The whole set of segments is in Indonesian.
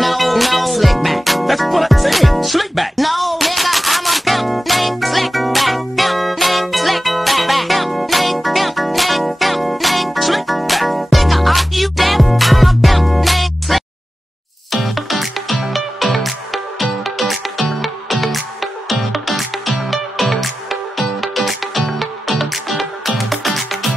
No, no, slick back. That's what I said. Slick back. No, nigga, I'm a pimp named Slick Back. Pimp named Slick Back. Pimp named, pimp named, pimp named Slick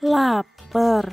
Laper.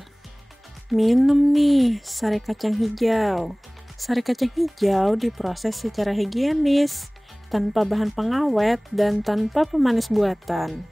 Minum nih sari kacang hijau. Sari kacang hijau diproses secara higienis, tanpa bahan pengawet dan tanpa pemanis buatan.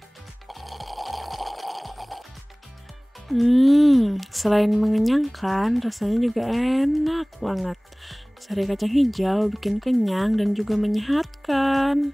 Hmm, selain mengenyangkan, rasanya juga enak banget. Sari kacang hijau bikin kenyang dan juga menyehatkan.